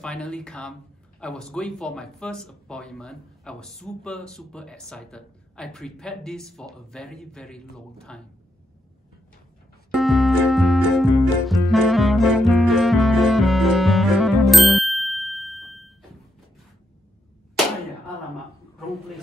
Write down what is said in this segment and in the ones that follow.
finally come. I was going for my first appointment. I was super, super excited. I prepared this for a very, very long time. Ayah, alamak, wrong place.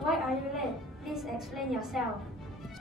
Why are you late? Please explain yourself.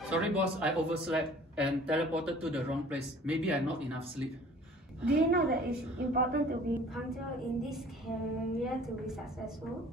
Sorry boss, I overslept and teleported to the wrong place. Maybe I not enough sleep. Do you know that it's important to be punctual in this career to be successful?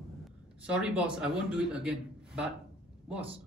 Sorry boss, I won't do it again. But boss,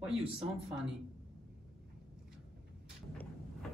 why you sound funny?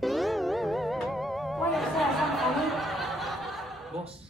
Why you sound funny? Boss,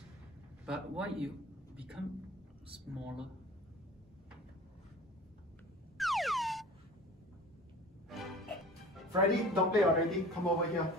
but why you become smaller? Freddy, don't play already. Come over here.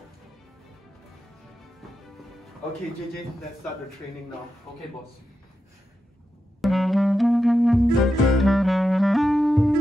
Okay, JJ, let's start the training now. Okay boss.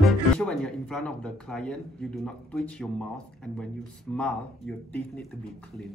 Make sure when you're in front of the client, you do not twitch your mouth, and when you smile, your teeth need to be clean.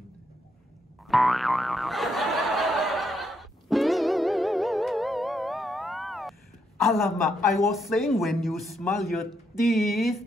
Alamak, I was saying when you smile, your teeth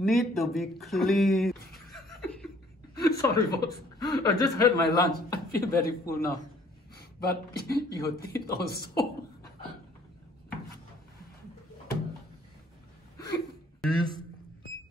need to be clean. Sorry boss, I just had my lunch. I feel very full now. But your teeth also.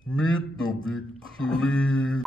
need to be clean.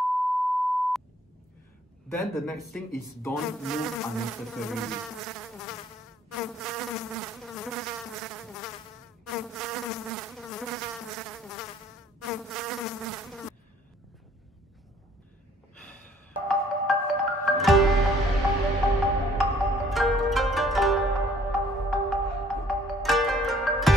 Then the next thing is don't move unnecessarily.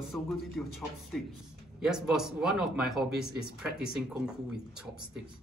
Are so good with your chopsticks. Yes boss, one of my hobbies is practicing Kung Fu with chopsticks.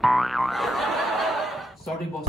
Sorry boss.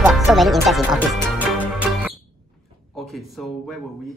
Wow, so many insects in office. Okay, so where were we?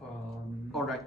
Um, Alright,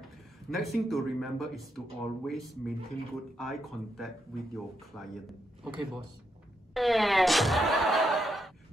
next thing to remember is to always maintain good eye contact with your client. Okay boss.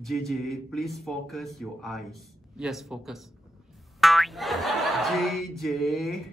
JJ, please focus your eyes. Yes, focus. JJ.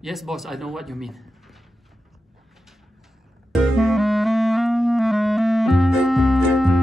Yes boss, I know what you mean.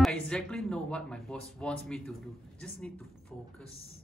I exactly know what my boss wants me to do. Just need to focus.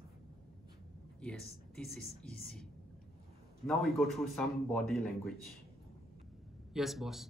Yes, this is easy. Now we go through some body language. Yes, boss.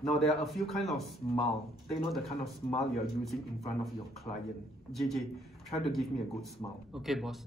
Now there are a few kind of smile. They know the kind of smile you're using in front of your client. JJ, try to give me a good smile. Okay, boss.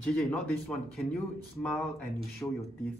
JJ, not this one. Can you smile and you show your teeth?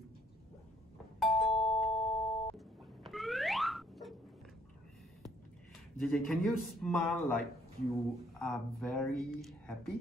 JJ, can you smile like you are very happy?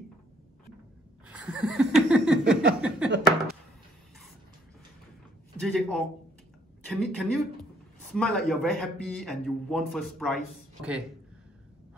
JJ, or can you can you smile like you're very happy and you won first prize? Okay.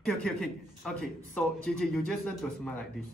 Okay, okay, okay. Okay, so JJ, you just learn to smile like this.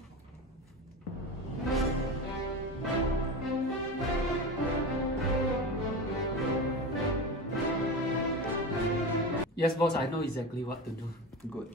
yes, boss, I know exactly what to do. Good.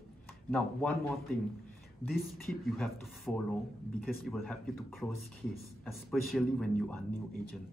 Now, one more thing. This tip you have to follow because it will help you to close case, especially when you are new agent.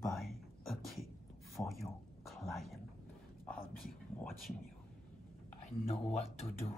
Buy a cake for your client. I'll be watching you. I know what to do.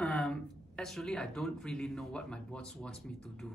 Um, actually, I don't really know what my boss wants me to do.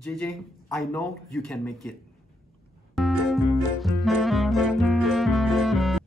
JJ, I know you can make it.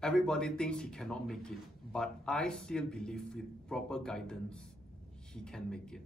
Everybody thinks he cannot make it, but I still believe with proper guidance, he can make it.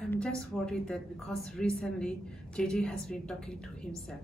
I'm just worried that because recently JJ has been talking to himself.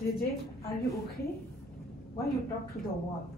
JJ, are you okay? Why you talk to the wall?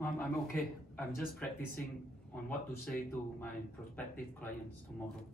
Mom, I'm okay. I'm just practicing on what to say to my prospective clients tomorrow.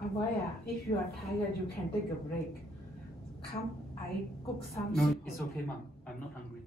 Ah, Abaya, ah? if you are tired, you can take a break. Come, I cook some No, soup. it's okay, Mom. I'm not hungry.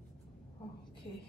Okay.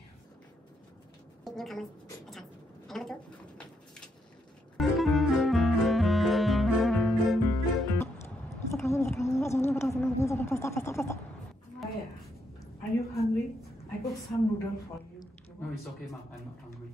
Some noodle for you. You No, it's okay, Mom. I'm not hungry.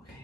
Okay.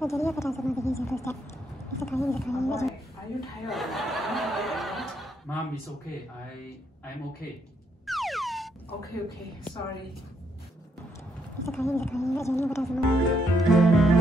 Your new hotel room means first step. Mr. Karim, Mr. Karim, your Abaya, are you tired? Are you tired? Mom, it's okay. I I'm okay. Okay, okay, sorry. Mr. Karim, Mr. Karim, your new hotel room.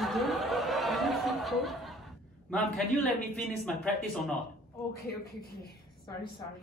JJ, are you feel cold? Mom, can you let me finish my practice or not? Okay, okay, okay. Sorry, sorry.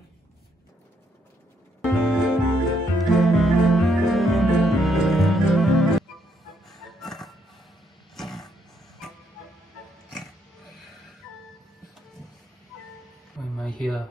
Why am I here?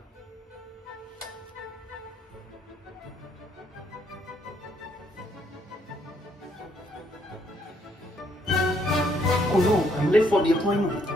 Oh no, I'm late for the appointment.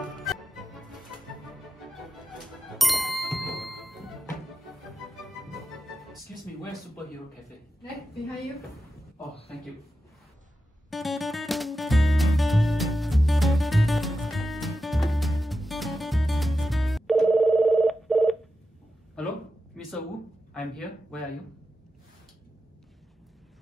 Mr. Wu? I'm here. Where are you?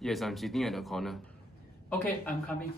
Yes, I'm sitting at the corner. Okay, I'm coming.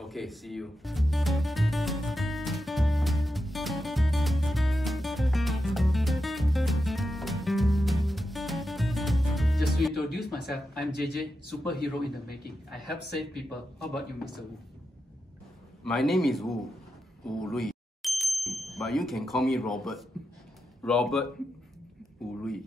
Okay, see you. Just to introduce myself, I'm JJ, superhero in the making. I help save people. How about you, Mr. Wu? My name is Wu, Wu Lui, but you can call me Robert. Robert Wu Lui.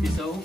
Mr.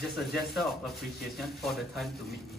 Just a gesture of appreciation for the time to meet me.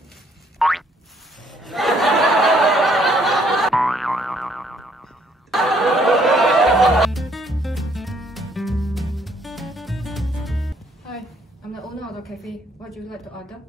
Hi, I'm the owner of the cafe. What do you like to order?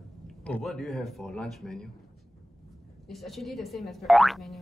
Oh, what do you have for lunch menu? It's actually the same as breakfast ah. menu.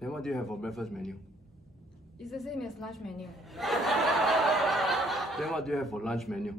Then what do you have for breakfast menu? It's the same as lunch menu. Then what do you have for lunch menu?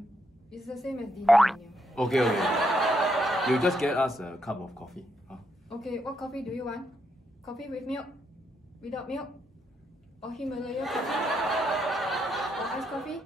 It's the same as dinner menu. Okay, okay. You just get us a cup of coffee. Huh? Okay, what coffee do you want? Coffee with milk? Without milk? Or Himalaya coffee? or iced coffee?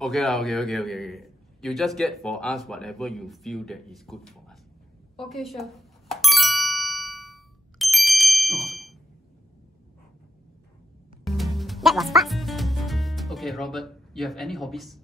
Okay, okay, okay, okay, okay. You just get for us whatever you feel that is good for. Okay, sure. That was fast. Okay, Robert, you have any hobbies?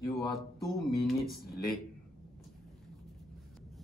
You are two minutes late.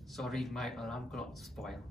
Sorry, my alarm clock spoiled.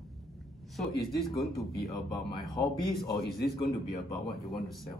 So is this going to be about my hobbies or is this going to be about what you want to sell?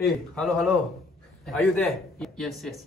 Hey, hello, hello. Are you there? Yes, yes.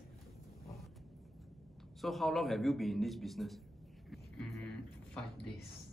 So how long have you been in this business? Mm, five days.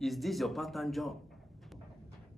Is this your part-time job?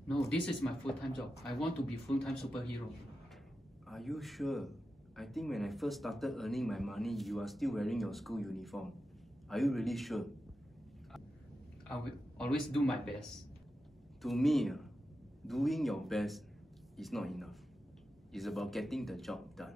No, this is my full-time job. I want to be full-time superhero. Are you sure? I think when I first started earning my money, you are still wearing your school uniform. Are you really sure? I will always do my best. To me, doing your best is not enough. It's about getting the job done.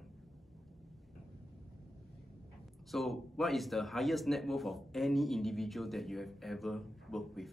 So, what is the highest net worth of any individual that you have ever worked with?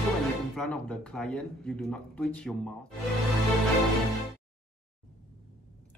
So when you're in front of the client, you do not twitch your mouth.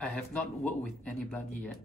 I have not worked with anybody yet.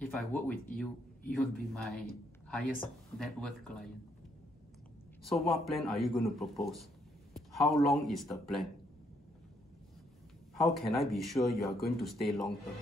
If I work with you, you will be my highest net worth client. So, what plan are you going to propose? How long is the plan? How can I be sure you are going to stay long term?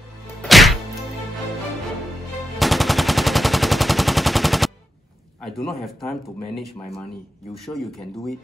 I do not have time to manage my money. You sure you can do it?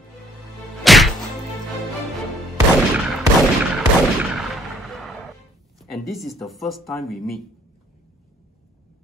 And this is the first time we meet.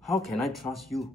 How can I trust you?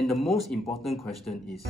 And the most important question is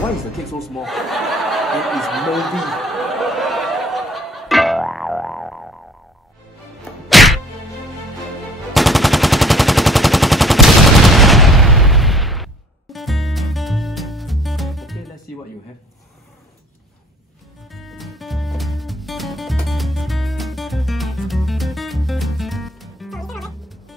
Why is the cake so small? It is moldy.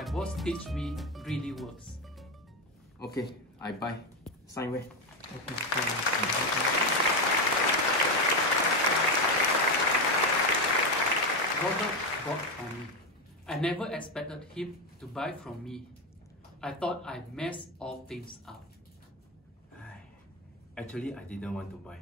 My boss teach me really works. Okay, I buy. Sign where? Okay, Robert bought from me. I never expected him to buy from me. I thought I messed all things up. Actually, I didn't want to buy.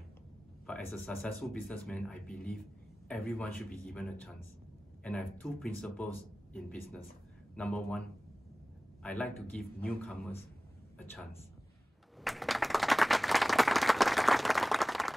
But as a successful businessman, I believe everyone should be given a chance. And I have two principles in business. Number one, I like to give newcomers a chance.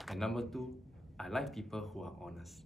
And number two, I like people who are honest.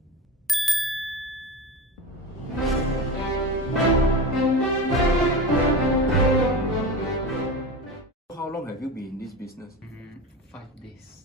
How long have you been in this business? Mm, five days.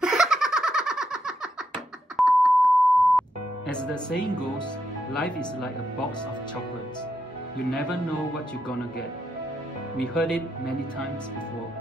As the saying goes, life is like a box of chocolates. You never know what you're gonna get. We heard it many times before.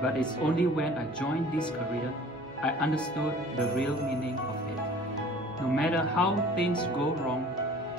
But it's only when I joined this career I understood the real meaning of it. No matter how things go wrong,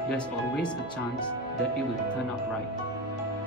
there's always a chance that it will turn out right.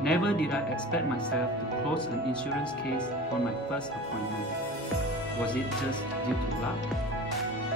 Never did I expect myself to close an insurance case on my first appointment. Was it just due to luck?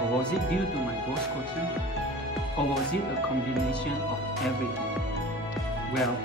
Or was it due to my boss coaching? Or was it a combination of everything? Well,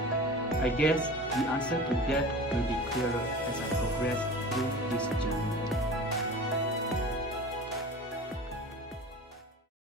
I guess the answer to that will be clearer as I progress through this journey.